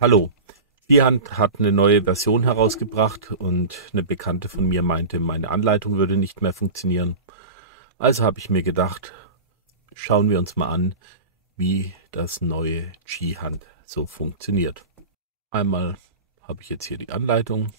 Hallo. Vierhand hat eine neue Version herausgebracht und eine Bekannte von mir meinte, meine Anleitung würde nicht mehr funktionieren. Also habe ich mir gedacht, schauen wir uns mal an, wie das neue G-Hand so funktioniert. Einmal habe ich jetzt hier die Anleitung,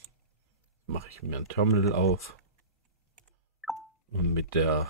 mache ich mir ein Terminal auf und mit der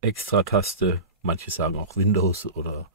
Extra-Taste, manche sagen auch Windows oder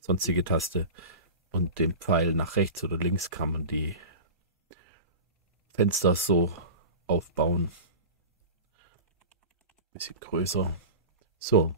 sonstige Taste, und den Pfeil nach rechts oder links kann man die Fenster so aufbauen. Bisschen größer. So,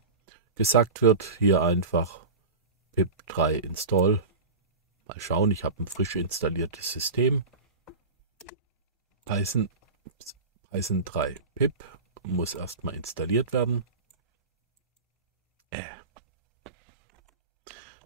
gesagt wird hier einfach pip3 install. Mal schauen, ich habe ein frisch installiertes System. Python, Python 3 pip muss erstmal installiert werden. Äh.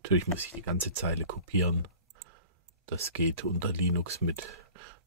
Natürlich muss ich die ganze Zeile kopieren. Das geht unter Linux mit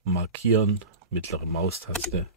Markieren, mittlere Maustaste.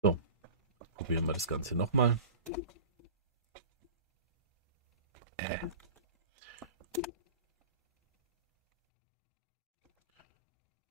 So, probieren wir das Ganze nochmal. Äh.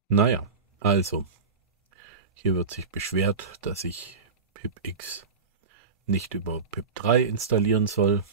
Naja, also, hier wird sich beschwert, dass ich pipx nicht über pip3 installieren soll.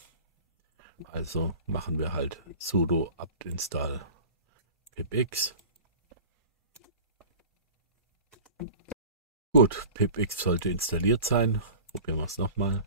Also machen wir halt sudo apt install pipx. Gut, pipx sollte installiert sein. Probieren wir es nochmal.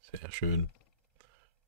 Sehr schön.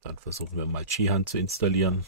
Dann versuchen wir mal Qihan zu installieren.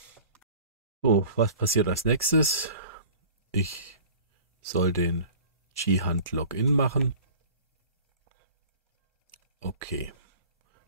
So, was passiert als nächstes? Ich soll den G-Hand Login machen. Okay.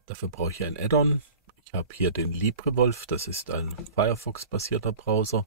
Dafür brauche ich ein Add-on. Ich habe hier den LibreWolf, das ist ein Firefox-basierter Browser.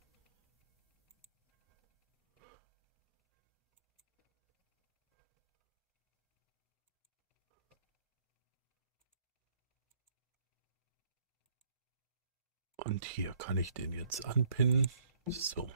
Und hier kann ich den jetzt anpinnen. So.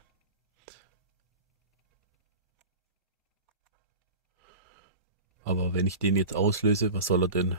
Aber wenn ich den jetzt auslöse, was soll er denn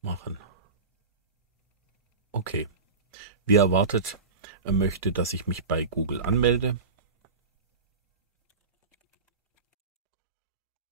machen? Okay. Wie erwartet, er möchte, dass ich mich bei Google anmelde.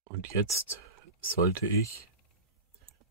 Und jetzt sollte ich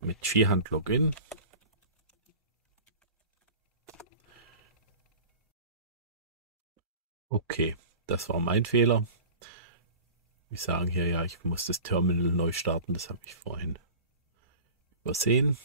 mit Skihand Login Okay, das war mein Fehler. Wir sagen hier, ja, ich muss das Terminal neu starten. Das habe ich vorhin übersehen.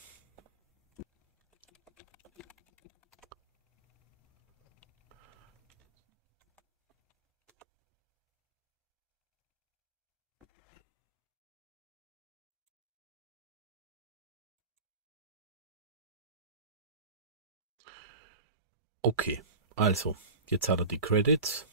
Okay, also jetzt hat er die Credits.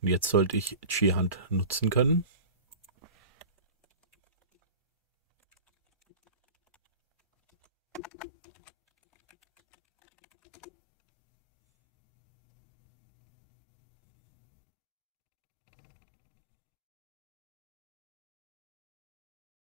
Und jetzt sollte ich G-Hand nutzen können.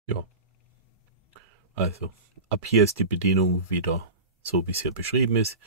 Ja. Also, ab hier ist die Bedienung wieder so, wie es hier beschrieben ist.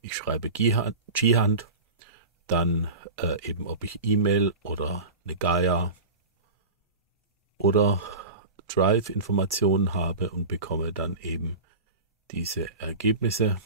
Ich schreibe G-Hand dann äh, eben, ob ich E-Mail oder eine Gaia oder Drive-Informationen habe und bekomme dann eben diese Ergebnisse.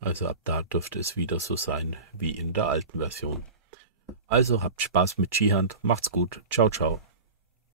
Also ab da dürfte es wieder so sein wie in der alten Version. Also habt Spaß mit G-Hand, macht's gut, ciao, ciao.